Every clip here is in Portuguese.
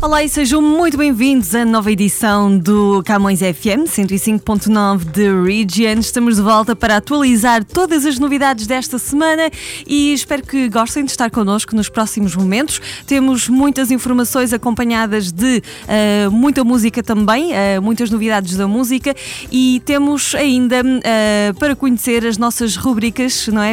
Olá e sejam muito bem-vindos à nova edição do Camões FM 105.9 de Region. Estamos de volta para atualizar todas as novidades desta semana e espero que gostem de estar connosco nos próximos momentos. Temos muitas informações acompanhadas de uh, muita música também, uh, muitas novidades da música e temos ainda uh, para conhecer as nossas rubricas não é,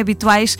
habituais.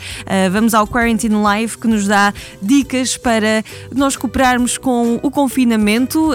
vamos ao Quarantine Live que nos dá dicas para nós cooperarmos com o confinamento confinamento.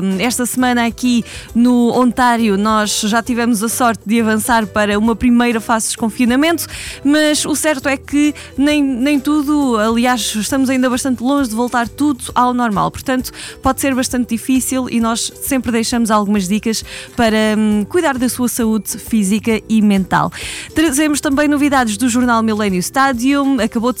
Esta semana aqui no Ontário nós já tivemos a sorte de avançar para uma primeira fase de confinamento, mas o certo é que nem, nem tudo, aliás, estamos ainda bastante longe de voltar tudo ao normal. Portanto, pode ser bastante difícil e nós sempre deixamos algumas dicas para hum, cuidar da sua saúde física e mental. Trazemos também novidades do jornal Millennium Stadium, acabou de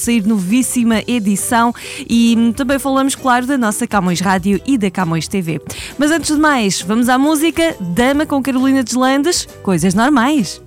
sair novíssima edição e hum, também falamos, claro, da nossa Camões Rádio e da Camões TV. Mas antes de mais, vamos à música Dama com Carolina Deslandes, Coisas Normais.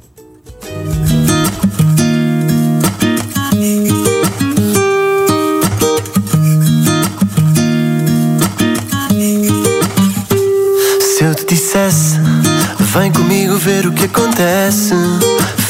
Se eu te dissesse, vem comigo ver o que acontece.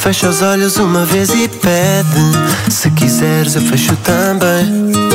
Fecha os olhos uma vez e pede. Se quiseres, eu fecho também.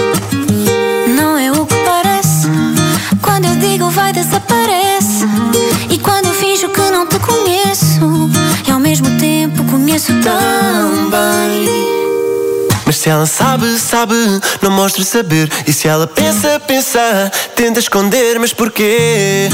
Ela sabe, sabe, não mostra saber. E se ela pensa, pensa, tenta esconder, mas porquê?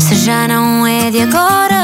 Se já não é de agora.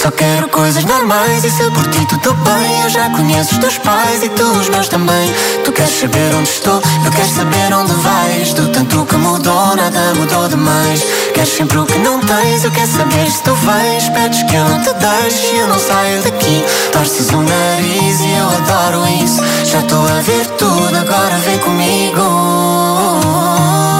Só quero coisas normais e se por ti tudo bem Eu já conheço os teus pais e tu os meus também. Tu queres saber onde estou, eu quero saber onde vais. Do tanto que mudou, nada mudou demais. Queres sempre o que não tens, eu quero saber se tu vens Pedes que eu não te deixe, eu não saio daqui. Torces o nariz e eu adoro isso. Já estou a ver tudo, agora vem comigo.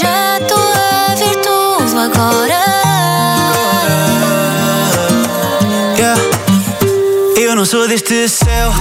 Já estou a ver tudo agora não sou deste céu.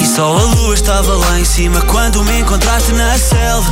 E só a lua estava lá em cima quando me encontraste na selva.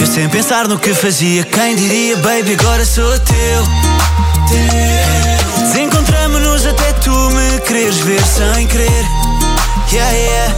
Eu sem pensar no que fazia, quem diria, baby, agora sou teu. Desencontramos-nos até tu me quereres ver sem querer. Yeah, yeah.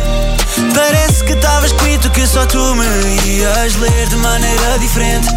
Parece que estava escrito que só tu me ias ler de maneira diferente.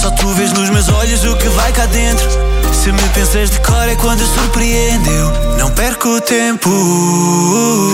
Só tu vês nos meus olhos o que vai cá dentro. Se me pensas de cor é quando surpreendeu. Não perco tempo.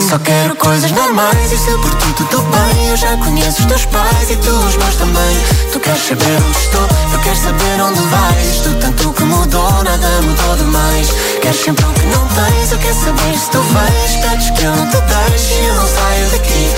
Só quero coisas normais E se por ti tudo bem. Eu já conheço os teus pais e tu os meus também. Tu queres saber onde estou Eu quero saber onde vais. Do tanto que mudou Nada mudou demais. Queres sempre o que não tens Eu quero saber se tu vais. Pedes que eu não te deixe eu não saio daqui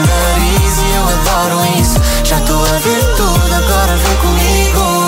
nariz e eu adoro isso. Já estou a ver tudo Agora vem comigo.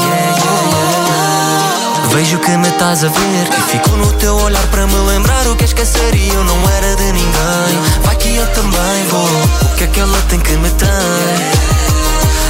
Vejo que me estás a ver E fico no teu olhar para me lembrar O que esquecer e eu não era de ninguém. Vai que eu também vou O que é que ela tem que me ter?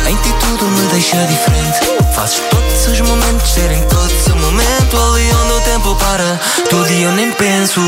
Em ti tudo me deixa diferente. Fazes todos os momentos serem todos o momento Ali onde o tempo para. Tudo e eu nem penso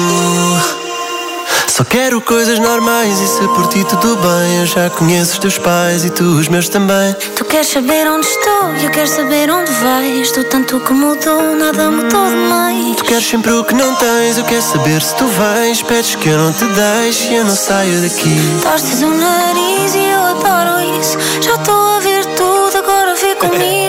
só quero coisas normais e se por ti tudo bem Eu já conheço os teus pais e tu os meus também. Tu queres saber onde estou e eu quero saber onde vais Tu tanto que mudou, nada mudou demais Tu queres sempre o que não tens, eu quero saber se tu vens. Pedes que eu não te deixe e eu não saio daqui. Torces o nariz e eu adoro isso. Já estou a ver tudo, agora vê comigo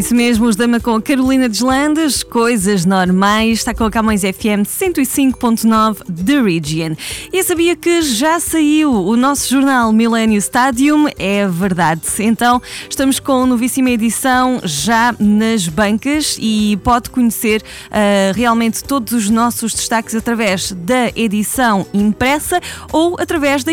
isso mesmo, os Dama com a Carolina Deslandes, coisas normais, está com a Camões FM 105.9 The Region. E sabia que já saiu o nosso jornal Millennium Stadium? É verdade. Então, estamos com novíssima edição já nas bancas e pode conhecer uh, realmente todos os nossos destaques através da edição impressa ou através da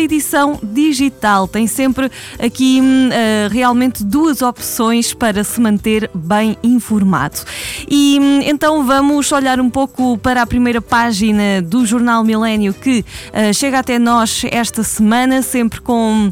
edição digital. Tem sempre aqui uh, realmente duas opções para se manter bem informado. E hum, então vamos olhar um pouco para a primeira página do Jornal Milênio que uh, chega até nós esta semana, sempre com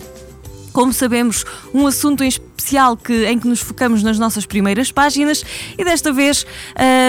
como sabemos, um assunto especial que, em que nos focamos nas nossas primeiras páginas e desta vez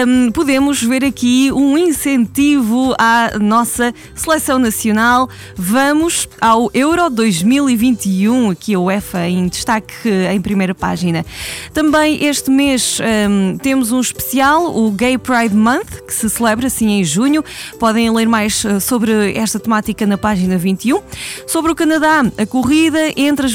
um, podemos ver aqui um incentivo à nossa seleção nacional. Vamos ao Euro 2021, aqui a UEFA em destaque em primeira página. Também este mês um, temos um especial, o Gay Pride Month, que se celebra assim em junho. Podem ler mais uh, sobre esta temática na página 21. Sobre o Canadá, a corrida entre as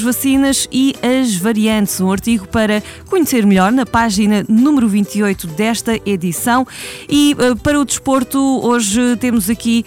vacinas e as variantes. Um artigo para conhecer melhor na página número 28 desta edição. E uh, para o desporto, hoje temos aqui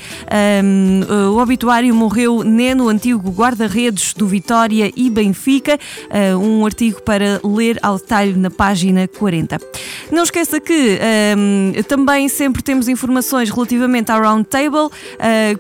um, uh, o obituário morreu Neno, antigo guarda-redes do Vitória e Benfica. Uh, um artigo para ler ao detalhe na página 40. Não esqueça que um, também sempre temos informações relativamente ao Roundtable.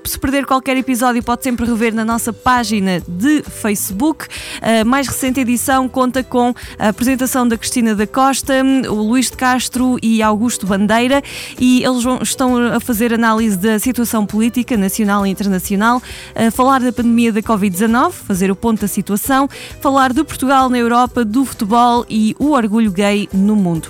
se perder qualquer episódio, pode sempre rever na nossa página de Facebook. A mais recente edição conta com a apresentação da Cristina da Costa, o Luís de Castro e Augusto Bandeira e eles vão, estão a fazer análise da situação política nacional e internacional, a falar da pandemia da Covid-19, fazer o ponto da situação, falar de Portugal na Europa, do futebol e o orgulho gay no mundo.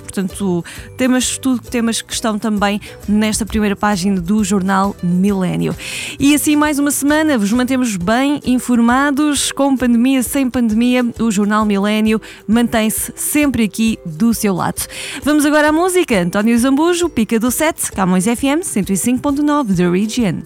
Portanto, temas, tudo temas que estão também nesta primeira página do jornal Milênio. E assim, mais uma semana, vos mantemos bem informados com pandemia, sem pandemia, o Jornal Milênio mantém-se sempre aqui do seu lado. Vamos agora à música. António Zambujo, Pica do 7, Camões FM 105.9 The Region.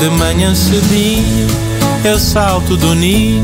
De manhã cedinho eu salto do ninho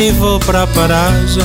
e vou para a paragem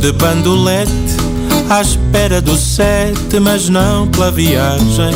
de bandolete à espera do sete, mas não pela viagem.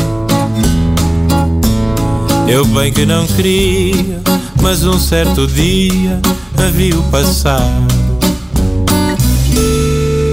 Eu bem que não queria, mas um certo dia a viu passar.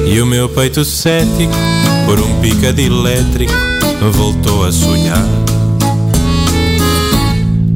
E o meu peito cético, por um picado elétrico, voltou a sonhar.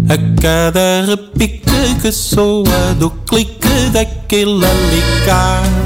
A cada repique que soa do clique daquele alicate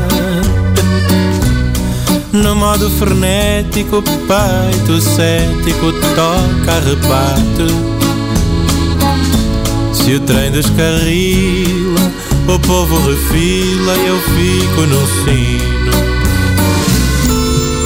no modo frenético, peito cético toca rebate. Se o trem descarrila, o povo refila e eu fico no sino.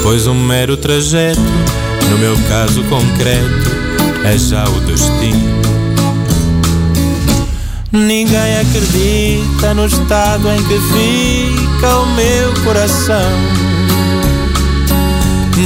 Pois um mero trajeto, no meu caso concreto, é já o destino. Ninguém acredita no estado em que fica o meu coração.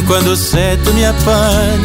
Quando o sete me apanha,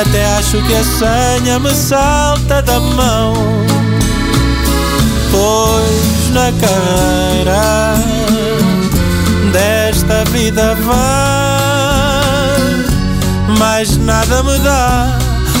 até acho que a senha me salta da mão. Pois na carreira desta vida vai, mais nada me dá.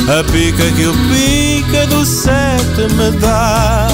A pica que o pica do sete me dá.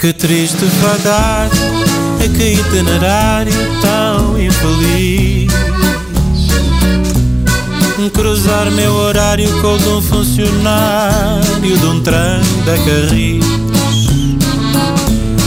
Que triste fadar, que itinerário tão infeliz cruzar meu horário com o de um funcionário de um trem da Carris.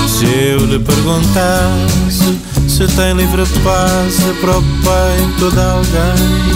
Se eu lhe perguntasse se tem livre passe para o peito de alguém,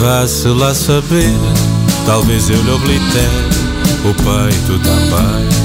vá-se lá saber, talvez eu lhe oblitere o peito também.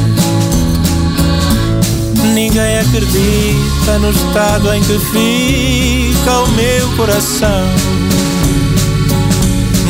Ninguém acredita no estado em que fica o meu coração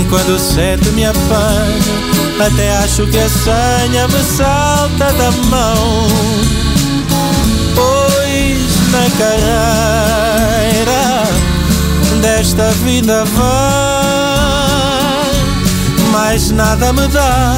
quando o sete me apanha, até acho que a senha me salta da mão. Pois na carreira desta vida vai, mais nada me dá.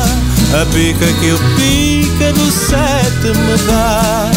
A pica que o pica do sete me dá.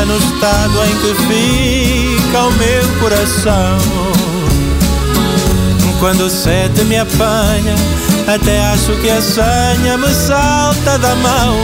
Acredita no estado em que fica o meu coração. Quando o sete me apanha, até acho que a senha me salta da mão.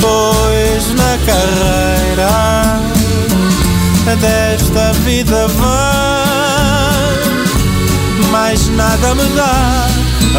Pois na carreira desta vida vai, mais nada me dá.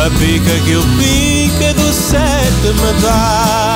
A pica que o pica do sete me dá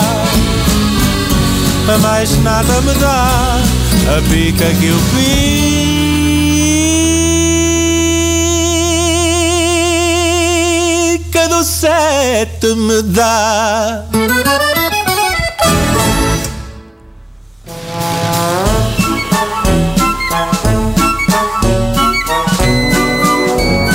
mais nada me dá a pica que o pica do sete me dá.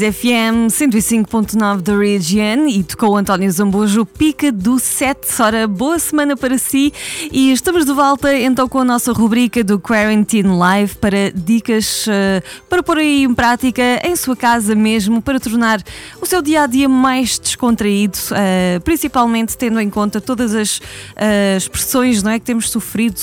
FM 105.9 da Region e tocou António Zambujo, pica do 7. Ora, boa semana para si e estamos de volta então com a nossa rubrica do Quarantine Live para dicas uh, para pôr aí em prática em sua casa mesmo, para tornar o seu dia a dia mais descontraído, uh, principalmente tendo em conta todas as uh, pressões não é, que temos sofrido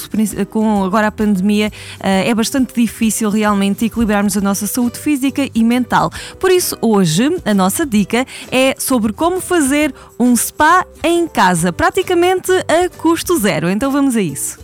com agora a pandemia. é bastante difícil realmente equilibrarmos a nossa saúde física e mental. Por isso, hoje a nossa dica é sobre como fazer um spa em casa, praticamente a custo zero. Então vamos a isso.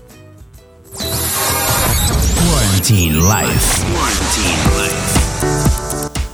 Quarantine Life. Quarantine Life.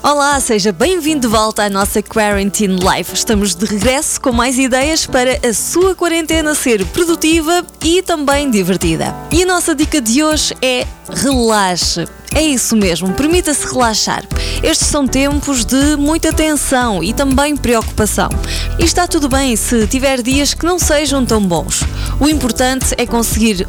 Olá, seja bem-vindo de volta à nossa Quarantine Life. Estamos de regresso com mais ideias para a sua quarentena ser produtiva e também divertida. E a nossa dica de hoje é relaxe. É isso mesmo, permita-se relaxar. Estes são tempos de muita tensão e também preocupação. E está tudo bem se tiver dias que não sejam tão bons. O importante é conseguir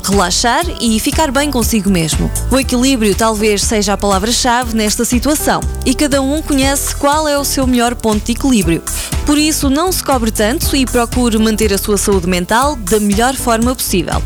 relaxar e ficar bem consigo mesmo. O equilíbrio talvez seja a palavra-chave nesta situação e cada um conhece qual é o seu melhor ponto de equilíbrio. Por isso, não se cobre tanto e procure manter a sua saúde mental da melhor forma possível.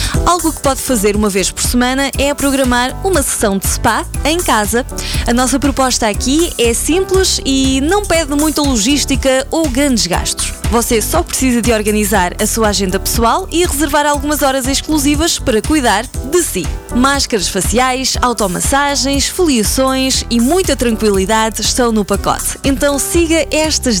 Algo que pode fazer uma vez por semana é programar uma sessão de spa em casa. A nossa proposta aqui é simples e não pede muita logística ou grandes gastos. Você só precisa de organizar a sua agenda pessoal e reservar algumas horas exclusivas para cuidar de si. Máscaras faciais, automassagens, foliações e muita tranquilidade estão no pacote. Então siga estas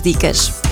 dicas.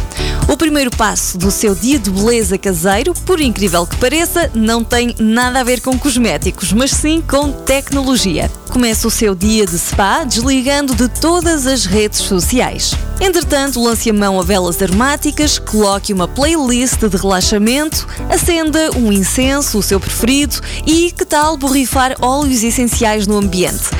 O primeiro passo do seu dia de beleza caseiro, por incrível que pareça, não tem nada a ver com cosméticos, mas sim com tecnologia. Comece o seu dia de spa desligando de todas as redes sociais. Entretanto, lance a mão a velas aromáticas, coloque uma playlist de relaxamento, acenda um incenso, o seu preferido, e que tal borrifar óleos essenciais no ambiente?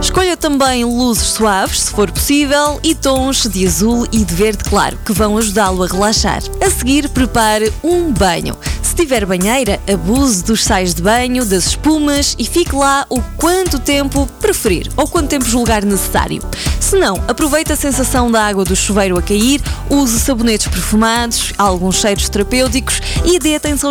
Escolha também luzes suaves, se for possível, e tons de azul e de verde claro, que vão ajudá-lo a relaxar. A seguir, prepare um banho. Se tiver banheira, abuse dos sais de banho, das espumas e fique lá o quanto tempo preferir ou quanto tempo julgar necessário. Se não, aproveite a sensação da água do chuveiro a cair, use sabonetes perfumados, alguns cheiros terapêuticos e dê atenção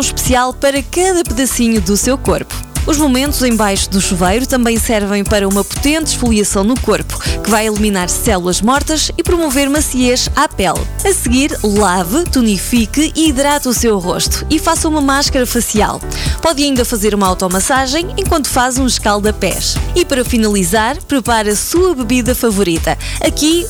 especial para cada pedacinho do seu corpo. Os momentos embaixo do chuveiro também servem para uma potente esfoliação no corpo, que vai eliminar células mortas e promover maciez à pele. A seguir, lave, tonifique e hidrate o seu rosto e faça uma máscara facial. Pode ainda fazer uma automassagem enquanto faz um escalda-pés. E para finalizar, prepare a sua bebida favorita. Aqui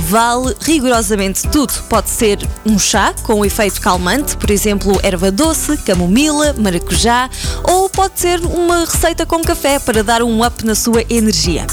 vale rigorosamente tudo. Pode ser um chá com efeito calmante, por exemplo, erva doce, camomila, maracujá, ou pode ser uma receita com café para dar um up na sua energia.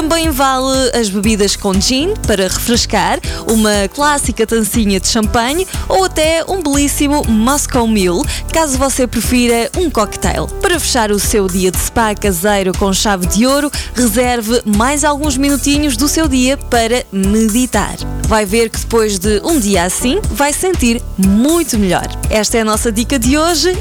Também vale as bebidas com gin para refrescar, uma clássica tancinha de champanhe ou até um belíssimo Moscow Mule, caso você prefira um cocktail. Para fechar o seu dia de spa caseiro com chave de ouro, reserve mais alguns minutinhos do seu dia para meditar. Vai ver que depois de um dia assim, vai sentir muito melhor. Esta é a nossa dica de hoje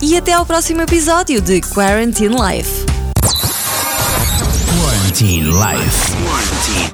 e até ao próximo episódio de Quarantine Life. Quarantine Life. Quarantine.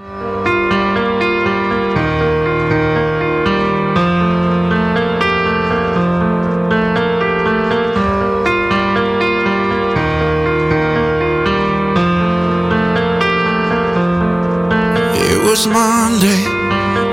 It was Monday,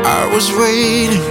I was waiting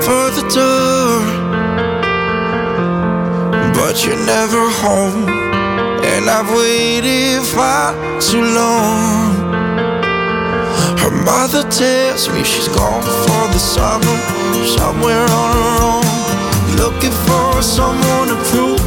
for the door. But you're never home, and I've waited far too long. Her mother tells me she's gone for the summer, somewhere on her own, looking for someone to prove.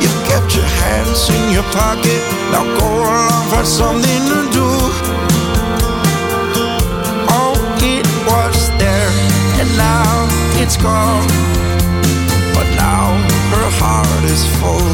You kept your hands in your pocket, now go along, find something to do. Oh, it was there, and now it's gone. But now her heart is full,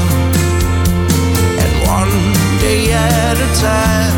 one day at a time,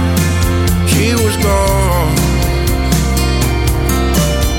she was gone.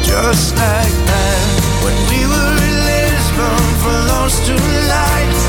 Just like that, when we were in Lisbon for those two nights,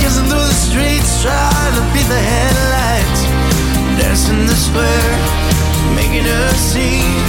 kissing through the streets, trying to beat the headlights, dancing the square, making a scene.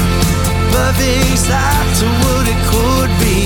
But things not to what it could be.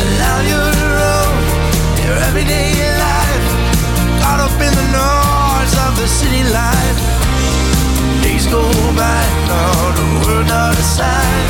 And now you're alone, your everyday life, caught up in the noise the city life. Days go by, now the world out of sight.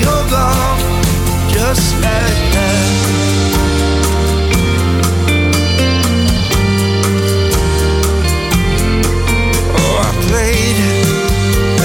You're gone, just like that. Oh, I played it,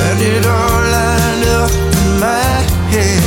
and it all lined up in my head.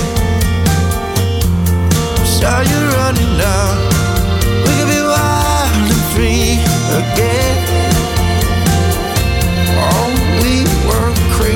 Saw you running now.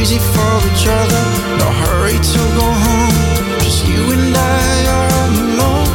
Crazy for each other. No hurry to go home. Just you and I are alone.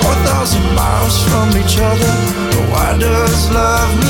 Four thousand miles from each other. But why does love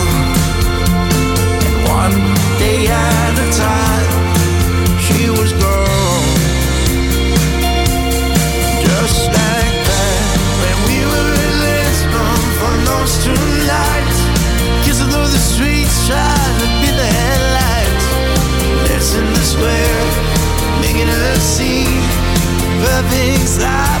slide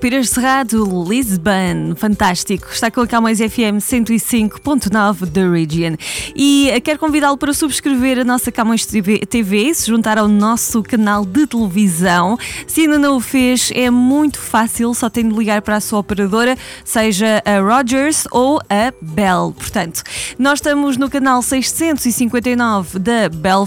Peter Serrado, Lisbon. Fantástico. Está com a Camões FM 105.9 da Region. E eh, quero convidá-lo para subscrever a nossa Camões TV, se juntar ao nosso canal de televisão. Se ainda não o fez, é muito fácil, só tem de ligar para a sua operadora, seja a Rogers ou a Bell. Portanto, nós estamos no canal 659 da Bell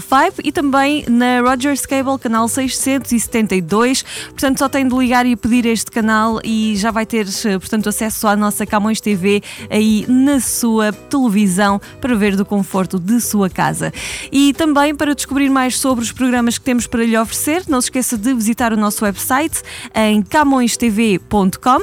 5 e também na Rogers Cable, canal 672. Portanto, só tem de ligar e pedir este canal e já vai ter, portanto, acesso à nossa Camões TV aí na sua televisão para ver do conforto de sua casa. E também para descobrir mais sobre os programas que temos para lhe oferecer, não se esqueça de visitar o nosso website em camõestv.com.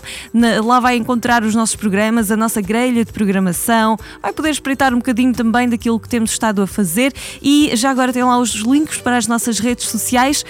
Lá vai encontrar os nossos programas, a nossa grelha de programação, vai poder espreitar um bocadinho também daquilo que temos estado a fazer e já agora tem lá os links para as nossas redes sociais.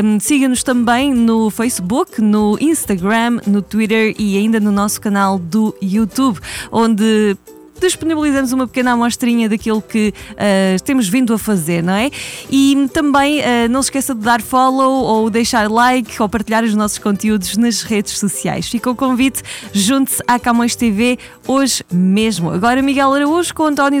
Um, Siga-nos também no Facebook, no Instagram, no Twitter e ainda no nosso canal do YouTube, onde disponibilizamos uma pequena amostrinha daquilo que uh, temos vindo a fazer, não é? E também uh, não se esqueça de dar follow ou deixar like ou partilhar os nossos conteúdos nas redes sociais. Fica o convite, junte-se à Camões TV hoje mesmo. Agora Miguel Araújo com António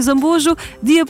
Zambujo, dia,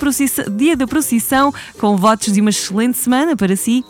dia da procissão, com votos de uma excelente semana para si.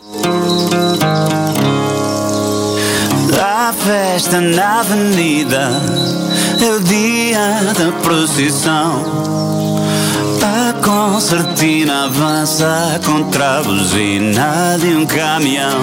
A festa na avenida é o dia da procissão. A concertina avança contra a buzina de um caminhão.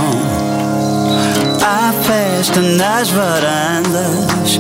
Há festa nas varandas,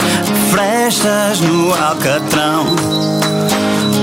frestas no alcatrão.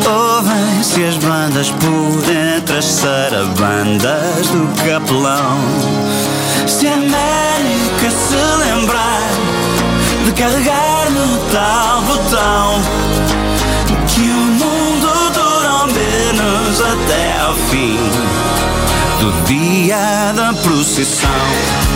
Ouvem-se as bandas por entre as sarabandas do capelão. Se a América se lembrar de carregar no tal botão, que o mundo dura ao menos até ao fim do dia da procissão.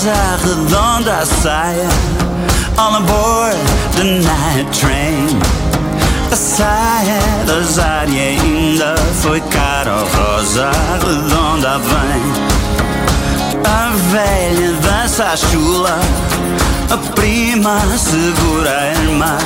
Rosa redonda saia All aboard the night train A saia da Zária ainda foi cara Rosa redonda vem A velha dança a chula A prima segura a irmã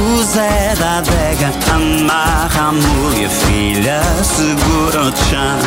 o Zé da adega amarra a mulher, a filha segura o chão.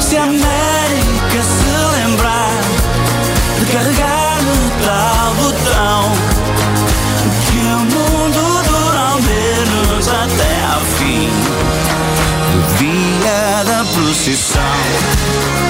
Se a América se lembrar carregar no tal botão, que o mundo dura ao menos até ao fim do dia da procissão.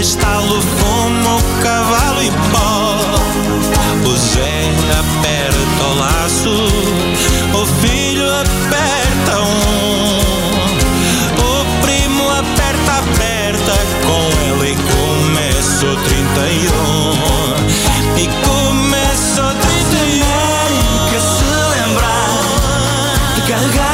Estalo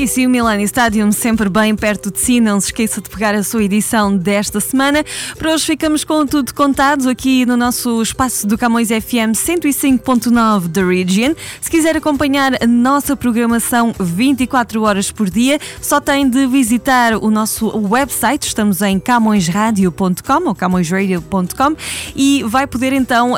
E sim, o Millennium Stadium sempre bem perto de si. Não se esqueça de pegar a sua edição desta semana. Para hoje ficamos com tudo contado aqui no nosso espaço do Camões FM 105.9 da Region. Se quiser acompanhar a nossa programação 24 horas por dia, só tem de visitar o nosso website. Estamos em camõesradio.com ou camõesradio.com e vai poder então uh,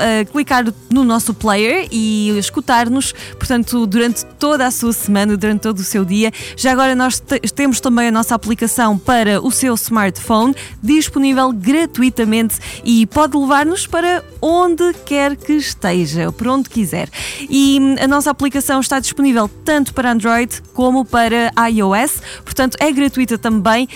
clicar no nosso player e escutar-nos, portanto, durante toda a sua semana, durante todo o seu dia. Já agora nós temos também a nossa aplicação para o seu smartphone, disponível gratuitamente e pode levar-nos para onde quer que esteja, por onde quiser. E hum, a nossa aplicação está disponível tanto para Android como para iOS, portanto é gratuita também,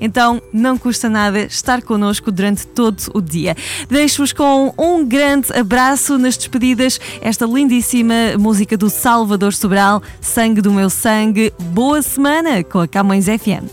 então não custa nada estar connosco durante todo o dia. Deixo-vos com um grande abraço nas despedidas, esta lindíssima música do Salvador Sobral, Sangue do Meu Sangue. Boa semana! Com a Camões FM.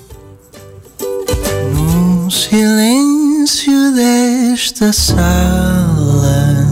No silêncio desta sala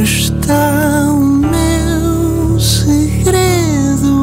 está o meu segredo.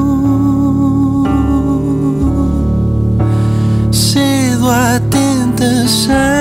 Cedo à tentação